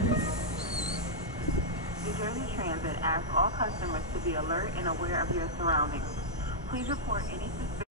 New Jersey Transit asks all customers to be alert and aware of your surroundings. Please report any suspicious